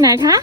ไหนคะ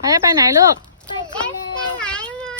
พายาไปไหนลูกไปเล่นไปไหนมา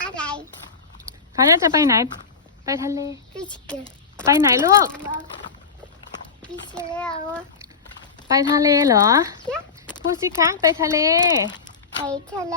อะไรพายาจะไปไหน ไปทะเลพี่ชิคกี้ไปไหนลูกพี่ชิคกี้ไปทะเลเหรอ พูดสิคะไปทะเล ไปทะเล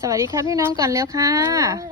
สวัสดีครับพี่น้องก่อนเร็วค่ะ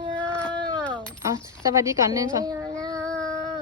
น้องเอาสวัสดีก่อนหนึ่งสองน้อ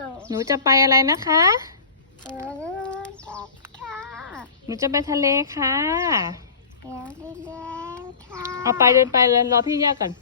งหนูจะไปอะไรนะคะน้องค่ะ หนูจะไปทะเลค่ะ เดี๋ยวไปเล่นค่ะเอาไปเดินไปเลยรอพี่ย่าก่อน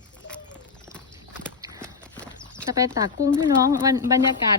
จะไปตากกุ้งพี่น้องวันบรรยากาศ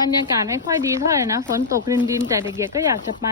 บรรยากาศไม่ค่อยดีเท่าไหร่นะฝนตกรินดินแต่เด็กๆก็อยากจะไป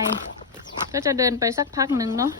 ก็จะเดินไปสักพักหนึ่งเนาะ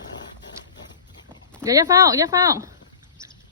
เดี๋ยวอย่าเฝ้าอย่าเฝ้า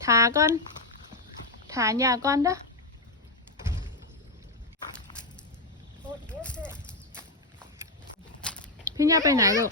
ถาก่อน ฐานยาก่อนเด้อ พี่ย่าไปไหนลูก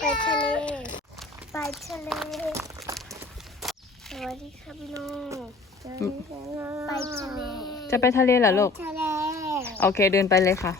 ไปทะเล ไปทะเล สวัสดีครับพี่น้องสวัสดีครับน้องไปทะเล จะไปทะเลเหรอลูก ทะเล โอเคเดินไปเลยค่ะ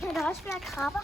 Kan der også være krabber?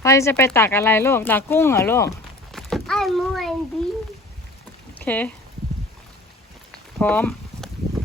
ใครจะไปตักอะไรลูก ตักกุ้งเหรอลูก Ej, mor er en bil. โอเค พร้อม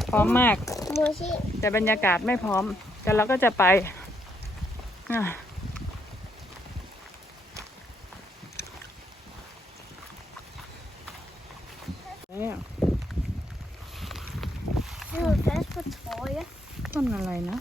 พร้อมมาก Mor, se. แต่บรรยากาศไม่พร้อม แต่เราก็จะไปอะเนี่ย Det er fast på trøje. ต้นอะไรนะ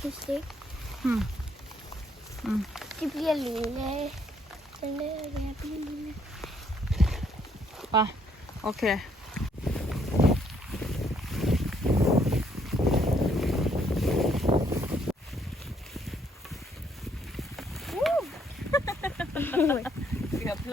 Hvis det ikke. Hmm. Mm. Det bliver lille. Den der er ved at blive lille. ไปโอเคเกือบ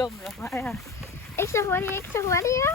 ล่มแล้วไหมอะ Ikke så hurtigt, ikke så hurtigt. Ja.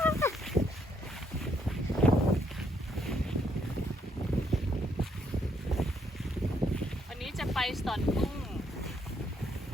วันนี้จะไปสอนกุ้ง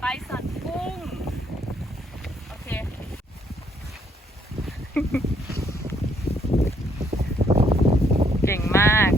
ไปสอนกุ้ง โอเค เก่งมาก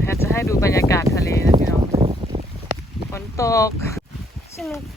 แพทจะให้ดูบรรยากาศทะเลนะพี่น้องนะฝนตก Så nu sit down.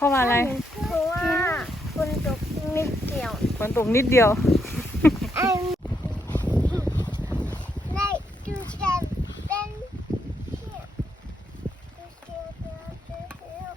เพราะว่าอะไรเพราะว่าคนตกนิดเดียวฝนตกนิดเดียว Ej. Nej, du skal den her. Du skal gøre det her.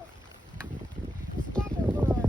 Det skal du gøre.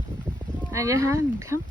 อันนี้ฮะครับ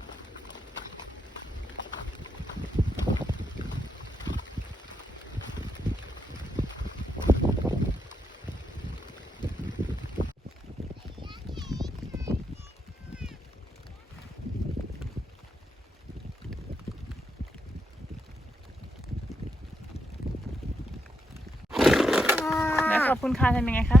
What? Øh, De her sten, der kommer... Ah. แล้วขอบคุณค่ะทำยังไงคะ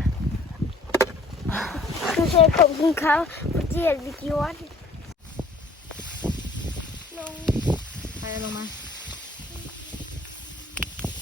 Du sagde kom hun kom, fordi at vi gjorde det. Nogle ไปลงมา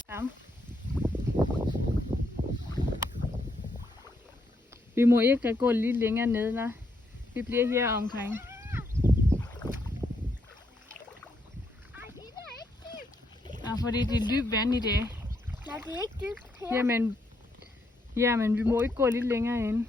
สาม Vi må ikke gå lidt længere ned, nej. Vi bliver her omkring. Ej, det er ikke dybt. Ja, fordi det er dybt vand i dag. Nej, det er ikke dybt her. Jamen, jamen, vi må ikke gå lidt længere ind.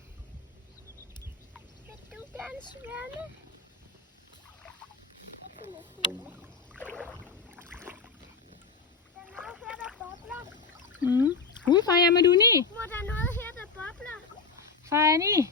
Vil du gerne svømme? Der er noget her, der bobler. Mm. Ui, Freja, men du ni. Mor, der er noget her, der bobler. Freja, ni.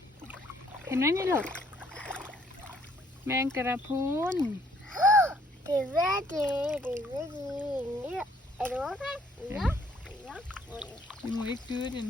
Kan man ikke lukke? แมงกระพรุน Det er det, det er det. Er du okay? Ja. Ja. Du må ikke gøre den.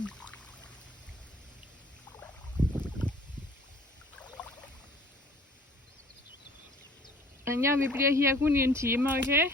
Anja, vi bliver her kun i en time, okay?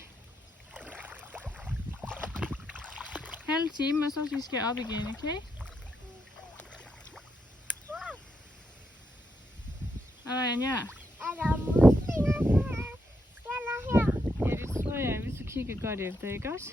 Halv time, og så vi skal op igen, okay? Er der Anja? Er der muslinger her? Skaller her? Ja, det tror jeg, hvis du kigger godt efter, ikke også?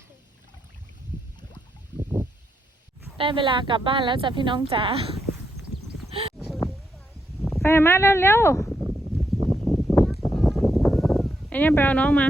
ได้เวลากลับบ้านแล้วจ้ะพี่น้องจ๋าไปมาเร็วเร็วๆ ไอ้เนี่ยไปเอาน้องมา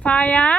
ไฟอะ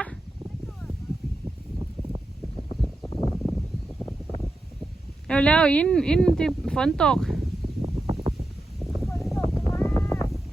เร็วๆอินอินที่ฝนตก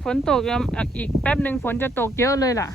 ฝนตกแล้วอีกแป๊บหนึ่งฝนจะตกเยอะเลยล่ะ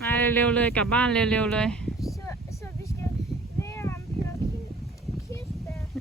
มาเร็วๆเลยกลับบ้านเร็วๆเลย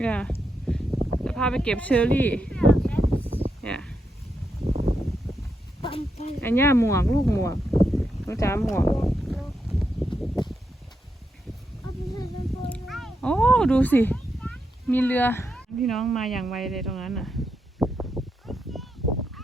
kirsebær. อย่าจะพาไปเก็บเชอร์รี่อย่า Bam, bam. อันย่าหมวกลูกหมวกลูกจ๋าหมวก โอ้ ดูสิ มีเรือ พี่น้องมาอย่างไวเลยตรงนั้นน่ะ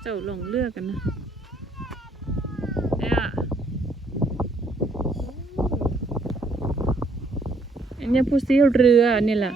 เจ้าลงเรือกันนะเนี่ยอันนี้ยพูดซิเรือนี่แหละ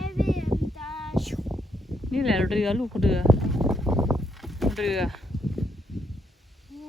นี่แหละเรือลูกเรือ เรือโอ้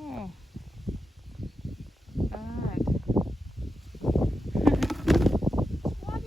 ได้เฮ้ย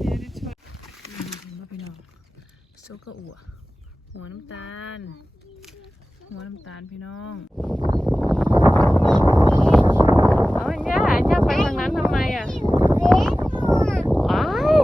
เดี๋ยวดิช่วยอืมเห็นป่ะพี่น้องโซกะอัวหัวน้ำตาล หัวน้ำตาลพี่น้องเอาอันย่าอันย่าไปทางนั้นทำไมอะอ้าย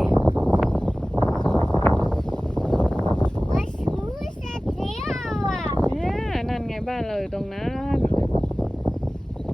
เนี่ยนั่นไงบ้านเราอยู่ตรงนั้น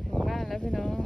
ถึงบ้านแล้วพี่น้อง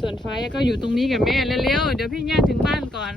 ส่ วนฟ้าก็อยู่ตรงนี้กับแม่เร็วๆเดี๋ยวพี่ย่าถึงบ้านก่อน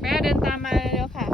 แม่เดินตามมาเร็วค่ะ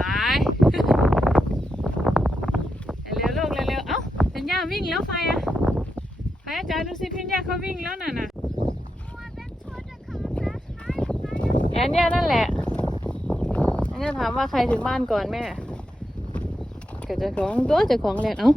ตายเร็วๆลูกเร็วๆเอ้าพี่ย่าวิ่งแล้วไฟอะไฟอาจารย์ดูสิพี่ย่าเขาวิ่งแล้วน่ะนะแอนเนี่ยนั่นแหละแอนเนี่ยถามว่าใครถึงบ้านก่อนแม่เกิดจะของตัวจะของแหละเอ้า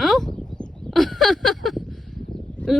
เอ้า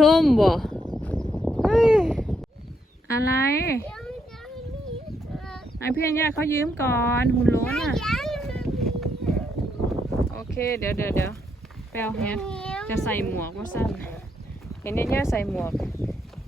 ลมบ่อะไรไอเพื่อนย่าเขายืมก่อนหุ่นล้นอะ โอเค เดี๋ยวเดี๋ยวเดี๋ยวแปลแฮะจะใส่หมวกว่าสั้น เห็นย่าใส่หมวก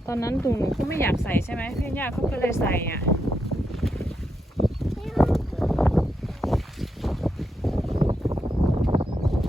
ตอนนั้นตุ่มก็ไม่อยากใส่ใช่ไหมเพื่อนย่าเขาก็เลยใส่อะ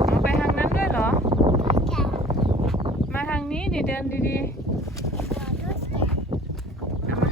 เอาไปทางนั้นด้วยเหรอ มาทางนี้ดิเดินดีๆเอามา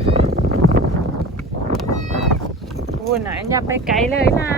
โอ้ยหนอย่าไปไกลเลยนะ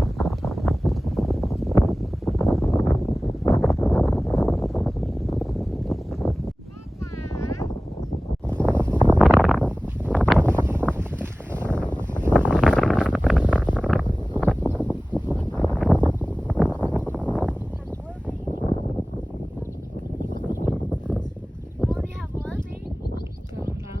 กำลัง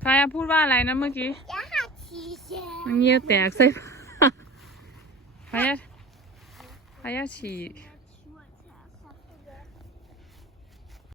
ใครอะพูด ว่าอะไรนะเมื่อกี้มันเยี่ยวแตกใส่พายาพายาฉี่